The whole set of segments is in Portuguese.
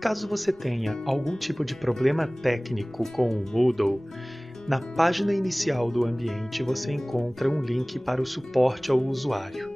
Caso você tenha algum tipo de problema técnico com o Moodle, na página inicial do ambiente você encontra um link para o suporte ao usuário.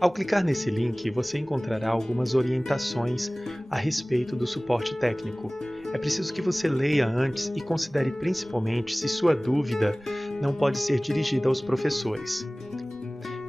Ao clicar nesse link, você encontrará algumas orientações a respeito do suporte técnico. É preciso que você leia antes e considere principalmente se sua dúvida não pode ser dirigida aos professores.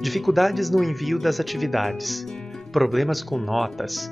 Dificuldades no envio das atividades problemas com notas,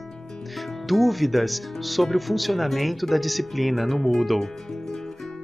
dúvidas sobre o funcionamento da disciplina no Moodle,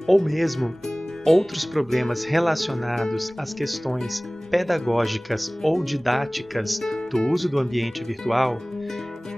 ou mesmo outros problemas relacionados às questões pedagógicas ou didáticas do uso do ambiente virtual,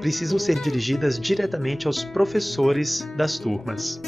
precisam ser dirigidas diretamente aos professores das turmas.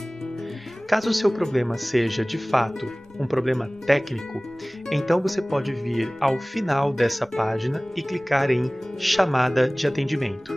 Caso o seu problema seja de fato um problema técnico, então você pode vir ao final dessa página e clicar em Chamada de atendimento.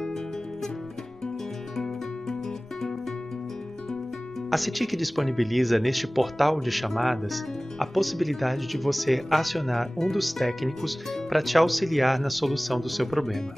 A CETIC disponibiliza neste portal de chamadas a possibilidade de você acionar um dos técnicos para te auxiliar na solução do seu problema.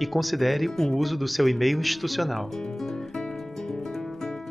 E considere o uso do seu e-mail institucional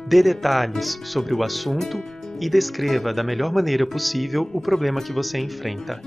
dê detalhes sobre o assunto e descreva da melhor maneira possível o problema que você enfrenta.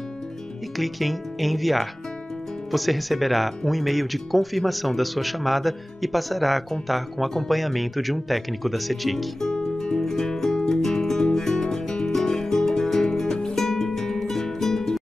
E clique em Enviar. Você receberá um e-mail de confirmação da sua chamada e passará a contar com acompanhamento de um técnico da CETIC.